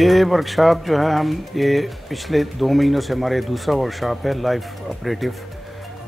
یہ ورکشاپ جو ہے ہم یہ پچھلے دو مہینوں سے ہمارے دوسرا ورکشاپ ہے لائف آپریٹیو۔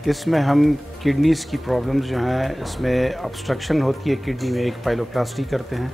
اس میں ہم کڈنیز کی پرابلمز جو ہیں، اس میں ابسٹرکشن ہوتی ہے کڈنی میں، ایک پائلوپلاسٹی کرتے ہیں۔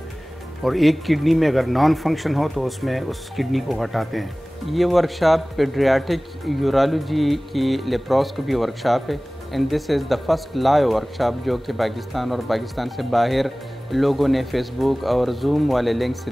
اور ایک کڈنی میں اگر نان فنکشن ہو تو اس میں اس کڈنی کو ہٹاتے ہیں۔ یہ ورکشاپ پیڈریاٹک یورالوجی کی لیپروسکوپی ورکشاپ ہے۔ And this is the first live workshop جو کہ پاکستان اور پاکستان سے باہر لوگوں نے فیس بک اور زوم والے لنک سے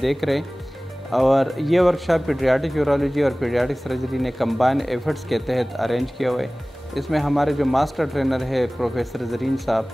دیکھ رہے اور یہ ورکشاپ پیڈریاٹک یورالوجی اور پیڈریاٹک سرجری نے کمبائن ایفرٹس کے تحت ارینج کیا ہوئے اس میں ہمارے جو ماسٹر ٹرینر ہے پروفیسر زرین صاحب،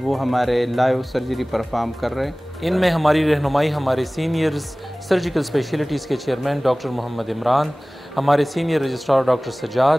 وہ ہمارے لائیو سرجری پرفارم کر رہے ہیں۔ ان میں ہماری رہنمائی ہمارے سینئرز سرجیکل اسپیشلٹیز کے چیئرمین ڈاکٹر محمد عمران، ہمارے senior registrar doctor Sajjad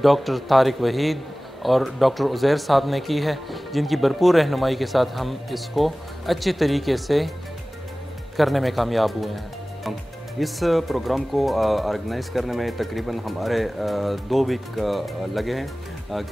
doctor Tariq Waheed اور ڈاکٹر عزیر صاحب نے کی ہے، جن کی بھرپور رہنمائی کے ساتھ ہم اس کو اچھے طریقے سے کرنے میں کامیاب ہوئے ہیں۔ اس پروگرام کو آرگنائز کرنے میں تقریباً ہمارے دو ویک لگے ہیں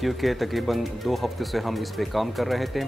کیونکہ تقریباً دو ہفتے سے ہم اس پہ کام کر رہے تھے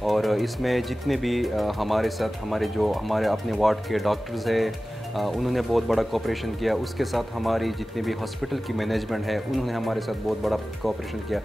اور اس میں جتنے بھی ہمارے ساتھ ہمارے جو ہمارے اپنے وارڈ کے ڈاکٹرز ہیں انہوں نے بہت بڑا کوپریشن کیا اس کے ساتھ ہماری جتنے بھی ہاسپٹل کی مینجمنٹ ہے انہوں نے ہمارے ساتھ بہت بڑا کوپریشن کیا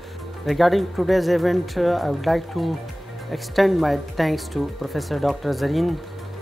Regarding today's event, uh, I would like to extend my thanks to Professor Dr.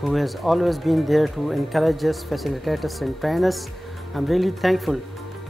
Who has always been there to encourage us, facilitate us and train us. I'm really thankful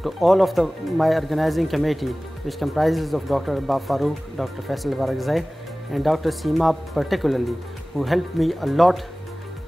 to all of the, my organizing committee, which comprises of Dr. Abba Farooq, Dr. Faisal Barakzai, and Dr. Seema particularly, who helped me a lot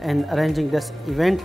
in arranging this event.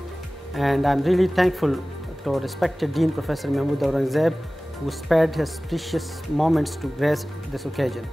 And I'm really thankful to respected Dean Professor Mahmood Aurangzeb, who spared his precious moments to grace this occasion.